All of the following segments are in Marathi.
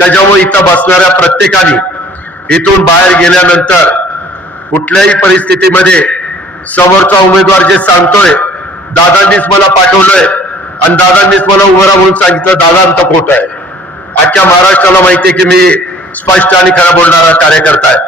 त्याच्यामुळे इथं बसणाऱ्या प्रत्येकाने इथून बाहेर गेल्यानंतर कुठल्याही परिस्थितीमध्ये समोरचा उमेदवार जे सांगतोय दादांनीच मला पाठवलंय आणि दादांनीच मला उभं म्हणून सांगितलं दादांत खोट आहे. आजच्या महाराष्ट्राला माहितीये की मी स्पष्ट आणि खरा बोलणारा कार्यकर्ता आहे.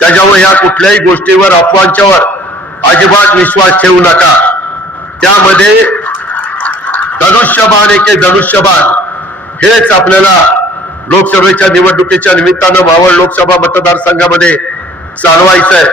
त्याच्यामुळे ह्या कुठल्याही गोष्टीवर अफवांच्यावर अजिबात विश्वास ठेवू नका. त्यामध्ये धनुष्यबाण एके धनुष्यबाण हेच आपल्याला लोकसभेच्या निवडणुकीच्या निमित्तानं मावळ लोकसभा मतदारसंघामध्ये चालवायचं आहे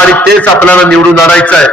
आणि तेच आपल्याला निवडून आणायचं आहे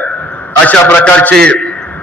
अशा प्रकारची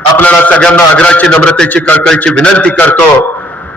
आपल्याला सगळ्यांना आग्रहाची नम्रतेची कळकळीची विनंती करतो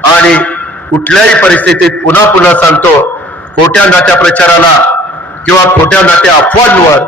आणि कुठल्याही परिस्थितीत पुन्हा पुन्हा सांगतो खोट्या नाट्या प्रचाराला किंवा खोट्या नाट्या अफवांवर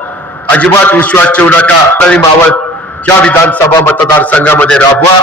अजिबात विश्वास ठेवू नका. आणि मावळ या विधानसभा मतदारसंघामध्ये राबवा.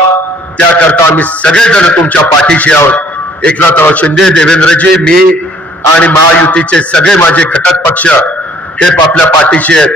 त्याकरता आम्ही सगळेजण तुमच्या पाठीशी आहोत. एकनाथराव शिंदे देवेंद्रजी मी आणि महायुतीचे सगळे माझे घटक पक्ष हे आपल्या पाठीशी आहेत.